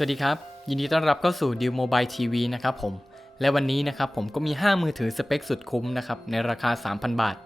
สวัสดีครับ ยินดีต้อนรับเข้าสู่ดิวโมบายทีวีนะครับผม และวันนี้นะครับผมก็มี 5 มือถือสเปคสุดคุ้มนะครับในราคา 3,000 บาท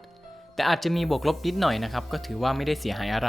แต่อาจจะมีบวกลบนิดหน่อยนะครับ ก็ถือว่าไม่ได้เสียหายอะไร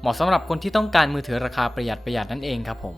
เหมาะสำหรับคนที่ต้องการมือถือราคาประหยัดประหยัดนั่นเองครับผม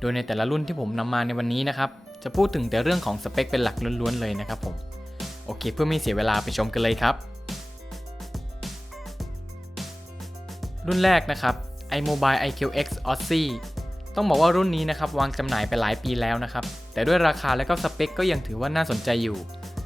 โดยในแต่ละรุ่นที่ผมนำมาในวันนี้นะครับจะพูดถึงแต่เรื่องของสเปคเป็นหลักล้วนๆเลยนะครับผมโอเค เพื่อไม่เสียเวลาไปชมกันเลยครับ รุ่นแรกนะครับ iMobile IQX Aussie ต้องบอกว่ารุ่นนี้นะครับวางจำหน่ายไปหลายปีแล้วนะครับ แต่ด้วยราคาและก็สเปคก็ยังถือว่าน่าสนใจอยู่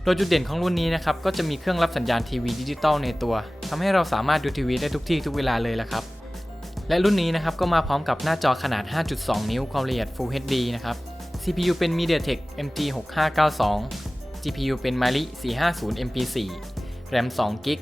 โดยจุดเด่นของรุ่นนี้นะครับก็จะมีเครื่องรับสัญญาณทีวีดิจิตอลในตัวทำให้เราสามารถดูทีวีได้ทุกที่ทุกเวลาเลยละครับและรุ่นนี้นะครับก็มาพร้อมกับหน้าจอขนาด 5.2 นิ้วความละเอียด Full HD นะครับ CPU เป็น MediaTek MT 6592 GPU เป็น Mali 450 MP4 RAM 2 g b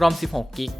ROM 16 g b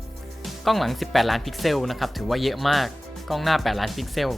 กล้องหลัง 18 ล้านพิกเซลนะครับ ถือว่าเยอะมาก กล้องหน้า 8 ล้านพิกเซล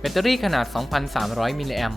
แบตเตอรี่ขนาด 2,300 มิลลิแอม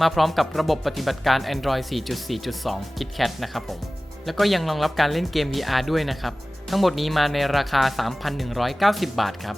มาพร้อมกับระบบปฏิบัติการ Android 4.4.2 KitKat นะครับผม แล้วก็ยังรองรับการเล่นเกม VR ด้วยนะครับ ทั้งหมดนี้มาในราคา 3,190 บาทครับ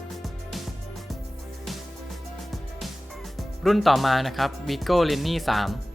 รุ่นต่อมานะครับ Vigo Leni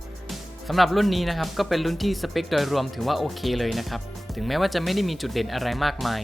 3สำหรับรุ่นนี้นะครับ ก็เป็นรุ่นที่สเปคโดยรวมถือว่าโอเคเลยนะครับ ถึงแม้ว่าจะไม่ได้มีจุดเด่นอะไรมากมาย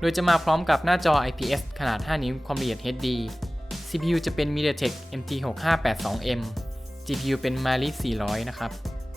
โดยจะมาพร้อมกับหน้าจอ IPS ขนาด 5 นิ้วความละเอียด HD CPU จะเป็น MediaTek MT 6582M GPU เป็น Mali 400 นะครับ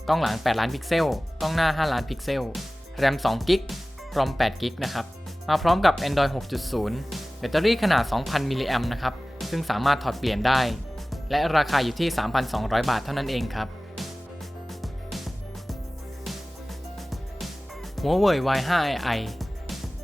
กล้องหลัง 8 ล้านพิกเซล กล้องหน้า 5 ล้านพิกเซล RAM 2 g b ROM 8 g b นะครับ มาพร้อมกับ Android 6.0 แบตเตอรี่ขนาด 2,000 มิลลิแอมนะครับ ซึ่งสามารถถอดเปลี่ยนได้ และราคาอยู่ที่ 3,200 บาทเท่านั้นเองครับหัวเว่ย Y5i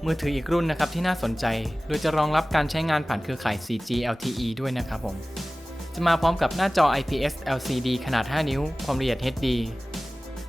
มือถืออีกรุ่นนะครับที่น่าสนใจ โดยจะรองรับการใช้งานผ่านเครือข่าย 4G LTE ด้วยนะครับผม จะมาพร้อมกับหน้าจอ IPS LCD ขนาด 5 นิ้ว ความละเอียด HD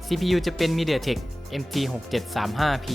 CPU จะเป็น MediaTek MT 6735P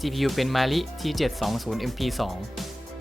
GPU เป็น Mali T720 MP2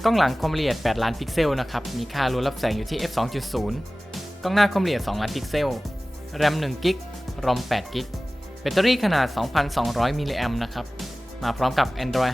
กล้องหลังความละเอียด 8 ล้านพิกเซลนะครับมีค่ารูรับแสงอยู่ที่ f2.0 กล้องหน้าความละเอียด 2 ล้านพิกเซล RAM 1 g b ROM 8 g b แบตเตอรี่ขนาด 2,200 มิลลิแอมนะครับ มาพร้อมกับ Android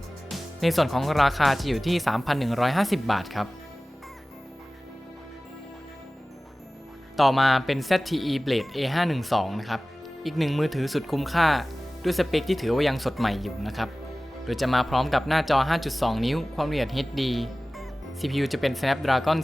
5.1 ในส่วนของราคาจะอยู่ที่ 3,150 บาทครับ ต่อมาเป็น ZTE Blade A512 นะครับ อีกหนึ่งมือถือสุดคุ้มค่า ด้วยสเปคที่ถือว่ายังสดใหม่อยู่นะครับ โดยจะมาพร้อมกับหน้าจอ 5.2 นิ้ว ความละเอียด HD CPU จะเป็น Snapdragon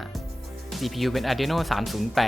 425 GPU เป็น Adreno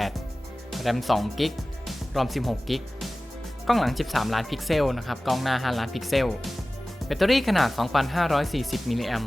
308 RAM 2 g b ROM 16 g b กล้องหลัง 13 ล้านพิกเซลนะครับ กล้องหน้า 5 ล้านพิกเซล แบตเตอรี่ขนาด 2,540 มิลลิแอม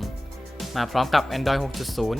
มาพร้อมกับ Android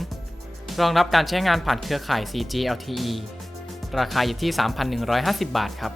6.0 รองรับการใช้งานผ่านเครือข่าย 4G LTE ราคาอยู่ที่ 3,150 บาทครับ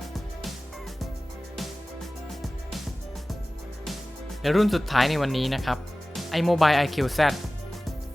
และรุ่นสุดท้ายในวันนี้นะครับ iMobile IQZ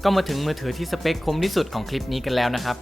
ก็มาถึงมือถือที่สเปคคมที่สุดของคลิปนี้กันแล้วนะครับ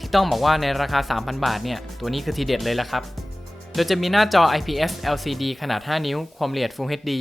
ที่ต้องบอกว่าในราคา 3,000 บาทเนี่ย ตัวนี้คือทีเด็ดเลยละครับ โดยจะมีหน้าจอ IPS LCD ขนาด 5 นิ้ว ความละเอียด Full HD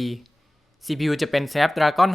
CPU จะเป็น Snapdragon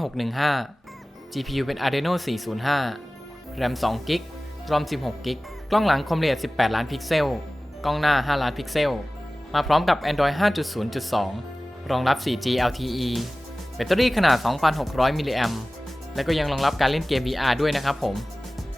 615 GPU เป็น Adreno 405 RAM 2 g b ROM 16 g b กล้องหลังความละเอียด 18 ล้านพิกเซล กล้องหน้า 5 ล้านพิกเซล มาพร้อมกับ Android 5.0.2 รองรับ 4G LTE แบตเตอรี่ขนาด 2,600 มิลลิแอมและก็ยังรองรับการเล่นเกม VR ด้วยนะครับผม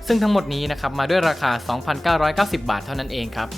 ซึ่งทั้งหมดนี้นะครับมาด้วยราคา 2,990 บาทเท่านั้นเองครับ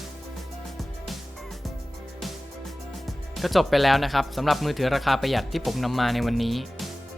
ก็จบไปแล้วนะครับสำหรับมือถือราคาประหยัดที่ผมนำมาในวันนี้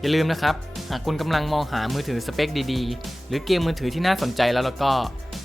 อย่าลืมนะครับ หากคุณกำลังมองหามือถือสเปคดีๆ หรือเกมมือถือที่น่าสนใจแล้วแล้วก็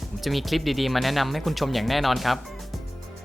ผมจะมีคลิปดีๆ มาแนะนำให้คุณชมอย่างแน่นอนครับ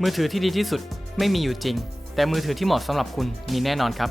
มือถือที่ดีที่สุดไม่มีอยู่จริง แต่มือถือที่เหมาะสำหรับคุณมีแน่นอนครับ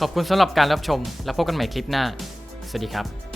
ขอบคุณสำหรับการรับชม แล้วพบกันใหม่คลิปหน้า สวัสดีครับ